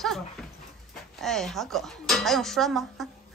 上。哎，好狗，还用拴吗？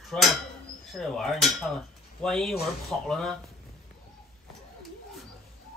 拴，这玩意儿你看看，万一一会儿跑了呢？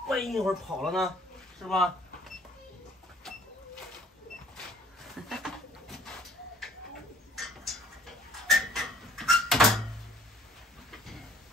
万一一会儿跑了呢？是吧？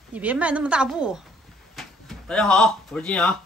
你别迈那么大步。大家好，我是金阳。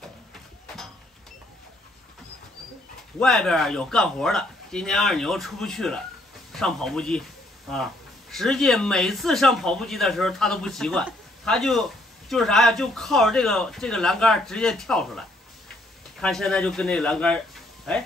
外边有干活的，今天二牛出不去了，上跑步机啊。实际每次上跑步机的时候，他都不习惯，他就就是啥呀，就靠着这个这个栏杆直接跳出来。看现在就跟这个栏杆，哎，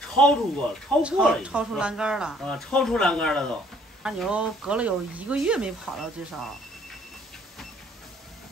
超出过了，超过了，超出栏杆了啊，超出栏杆了都。二牛隔了有一个月没跑了，最少。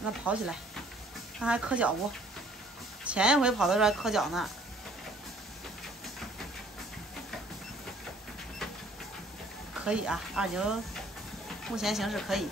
那跑起来，看还磕脚不？前一回跑的时候还磕脚呢。可以啊，二牛目前形势可以。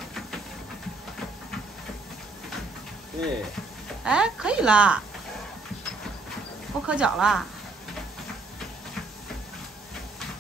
对。哎，可以啦，不磕脚了。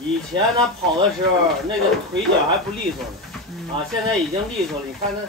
以前他跑的时候，那个腿脚还不利索呢，啊，现在已经利索了。你看他，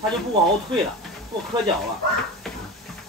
他就不往后退了。不磕脚了，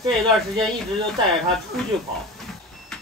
这一段时间一直就带着他出去跑，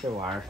这玩意儿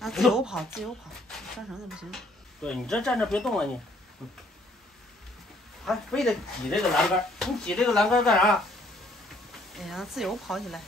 啊，自由跑，自由跑，拴绳子不行。对你这站着别动了你，还非得挤这个栏杆，你挤这个栏杆干啥？哎呀，自由跑起来。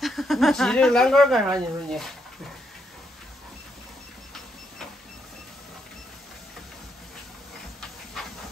你挤这个栏杆干啥？你说你？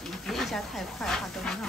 你别一下太快，怕跟不上。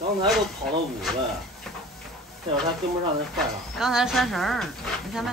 刚才都跑到五了。这会儿他跟不上，就坏了。刚才拴绳儿，你看没？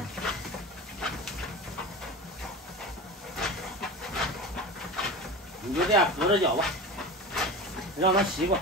你就这样隔着脚吧，让他习惯。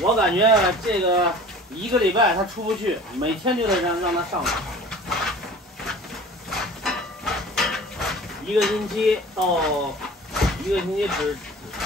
我感觉这个一个礼拜他出不去，每天就得让让他上来。一个星期到一个星期只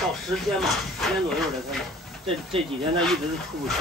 到十天吧，十天左右的他，这这几天他一直是出不去。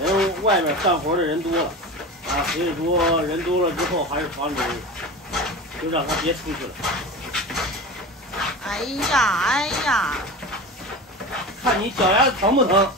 人外面干活的人多了，啊，所以说人多了之后，还是防止，就让他别出去了。哎呀，哎呀，看你脚丫子疼不疼？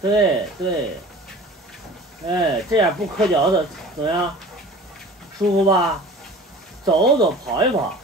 对对，哎，这样不磕脚的怎么样？舒服吧？走走，跑一跑，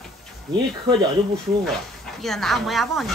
你一磕脚就不舒服了。你给他拿个磨牙棒去。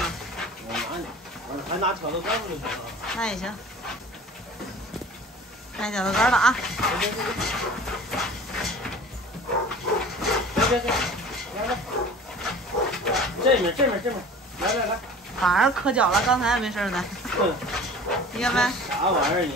我拿你。还拿挑子杆不就行了？那也行，看挑子杆了啊！来来，这面这面这面，来来来，反而磕脚了，刚才还没事呢。你看没？啥玩意儿你？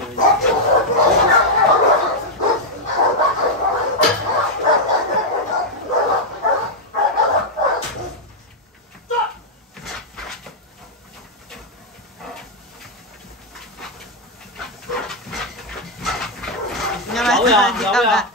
摇不摇？摇不摇？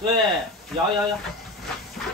对，摇摇摇。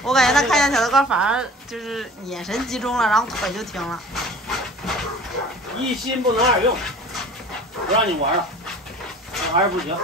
我感觉他看见挑子杆，反而就是眼神集中了，然后腿就停了。一心不能二用，不让你玩了，这还是不行。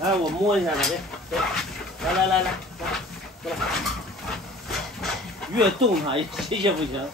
来，我摸一下你这，来来来来，过来。越动它，这些不行。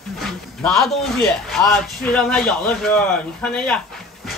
拿东西啊，去让它咬的时候，你看那样，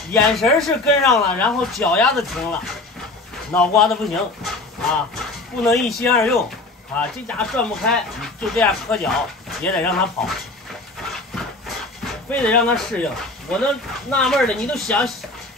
眼神是跟上了，然后脚丫子停了。脑瓜子不行，啊，不能一心二用，啊，这家伙转不开，你就这样磕脚，也得让他跑，非得让他适应。我都纳闷了，你都想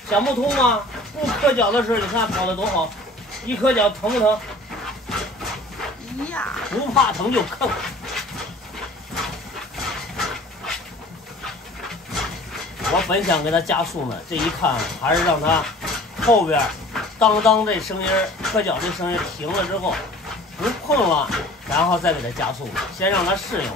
想不通吗？不磕脚的时候，你看跑得多好，一磕脚疼不疼？呀，不怕疼就坑。我本想给他加速呢，这一看还是让他后边。当当这声音，磕脚这声音停了之后，不碰了，然后再给它加速，先让它适应。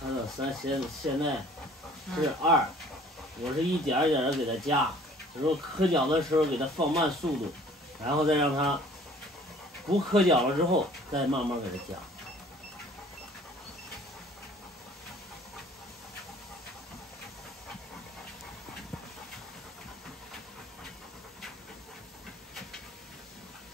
它的三现现在是二，我是一点一点的给它加，就说磕脚的时候给它放慢速度，然后再让它不磕脚了之后，再慢慢给它加。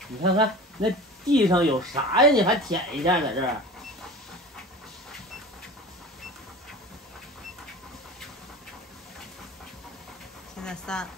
你看看那地上有啥呀？你还舔一下在这儿？现在三，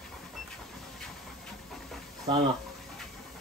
三了。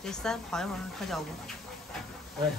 这三跑一会儿可脚步。哎呀，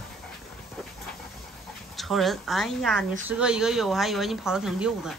愁人！哎呀，你时隔一个月，我还以为你跑的挺溜的。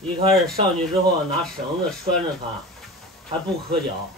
一开始上去之后拿绳子拴着它，还不磕脚，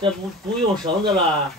这不不用绳子了，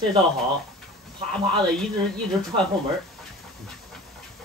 这倒好，啪啪的一直一直串后门儿。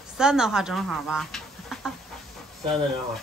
三的话正好吧？三的正好。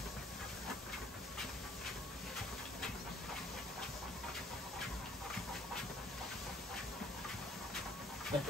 哎，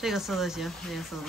这个速度行，这个速度。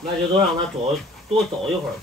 那就都让他走多走一会儿。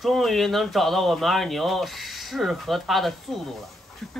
终于能找到我们二牛适合他的速度了，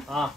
啊，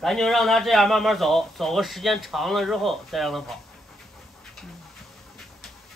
咱就让他这样慢慢走，走个时间长了之后再让他跑。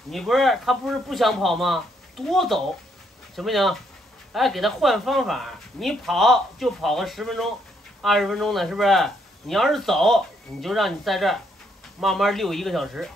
你不是他不是不想跑吗？多走，行不行？哎，给他换方法，你跑就跑个十分钟、二十分钟的，是不是？你要是走，你就让你在这儿慢慢溜一个小时。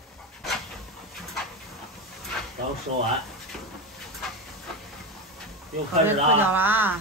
刚说完。又开始了啊！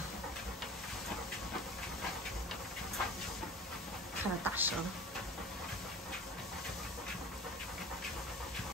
看那大舌头。